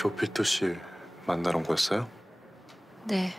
조필도 씨 만나러 온 거였어요? 네.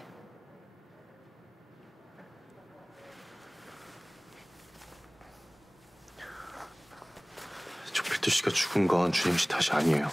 조필도 씨가 죽은 건 주임 씨 탓이 아니에요.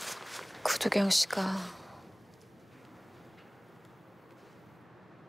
구두경 씨가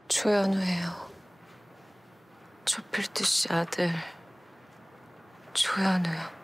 조현우예요. 조필두 씨 아들 조현우요.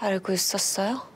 알고 있었어요?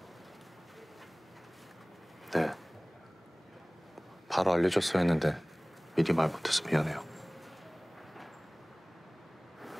네. 바로 알려줬어야 했는데 미리 말 못해서 미안해요.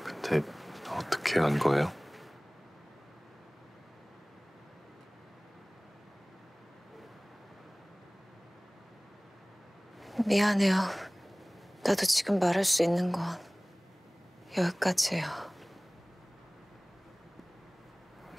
근데 어떻게 한 거예요? 미안해요. 나도 지금 말할 수 있는 건 여기까지예요.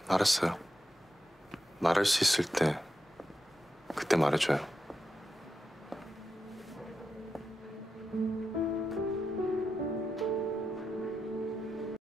알았어요. 말할 수 있을 때 그때 말해줘요.